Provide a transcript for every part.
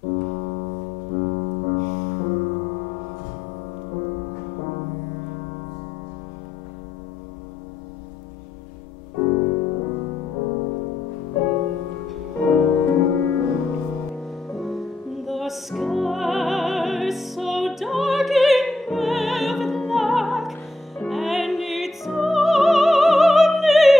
Opera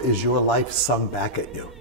is your life sung back at you.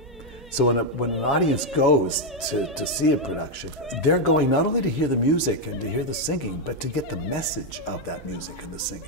So when, a, when an audience goes to, to see a production, they're going not only to hear the music and to hear the singing, but to get the message of that music and the singing.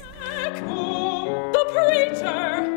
The preacher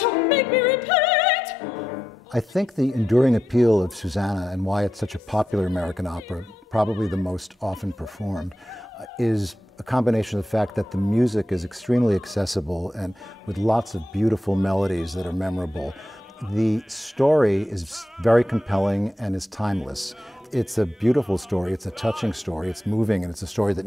to make me repent. I think the enduring appeal of Susannah and why it's such a popular American opera, probably the most often performed, uh, is a combination of the fact that the music is extremely accessible and with lots of beautiful melodies that are memorable. The story is very compelling and is timeless. It's a beautiful story, it's a touching story, it's moving, and it's a story that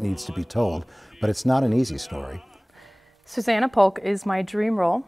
needs to be told, but it's not an easy story. Susannah Polk is my dream role,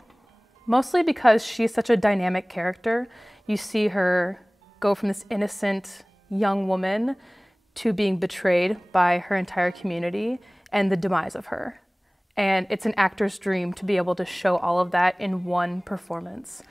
mostly because she's such a dynamic character. You see her go from this innocent young woman to being betrayed by her entire community and the demise of her. And it's an actor's dream to be able to show all of that in one performance.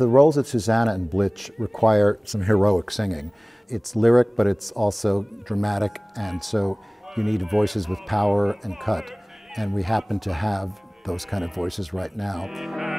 The roles of Susannah and Blitch require some heroic singing. It's lyric, but it's also dramatic, and so you need voices with power and cut. And we happen to have those kind of voices right now.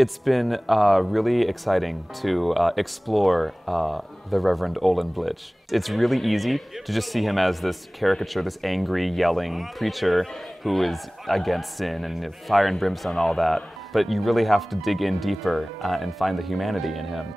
It's been uh, really exciting to uh, explore uh, the Reverend Olin Blitch. It's really easy to just see him as this caricature, this angry, yelling preacher who is against sin and fire and brimstone, all that. But you really have to dig in deeper uh, and find the humanity in him.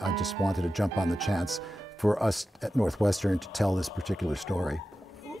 I just wanted to jump on the chance for us at Northwestern to tell this particular story.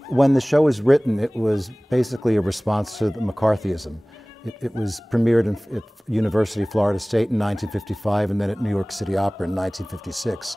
When the show was written, it was basically a response to the McCarthyism. It, it was premiered in, at University of Florida State in 1955 and then at New York City Opera in 1956.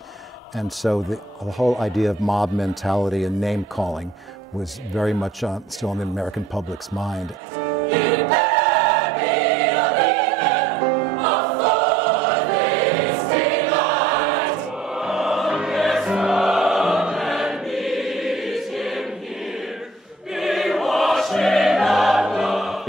And so the, the whole idea of mob mentality and name calling was very much on, still on the American public's mind.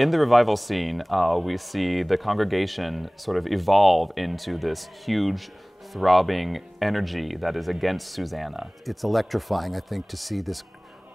In the revival scene, uh, we see the congregation sort of evolve into this huge, throbbing energy that is against Susannah. It's electrifying, I think, to see this,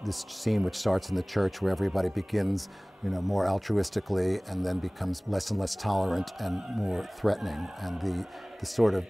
this scene which starts in the church where everybody begins you know, more altruistically and then becomes less and less tolerant and more threatening. And the, the sort of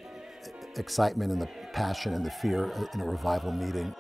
excitement and the passion and the fear in a revival meeting.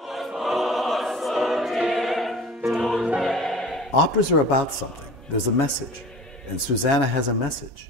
Operas are about something. There's a message. And Susannah has a message.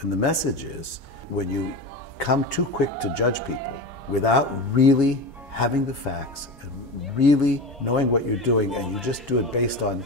And the message is when you come too quick to judge people without really having the facts and really knowing what you're doing, and you just do it based on,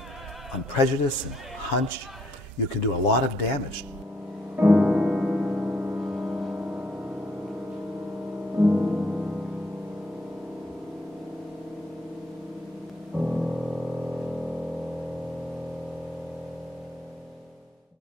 on prejudice and hunch, you can do a lot of damage.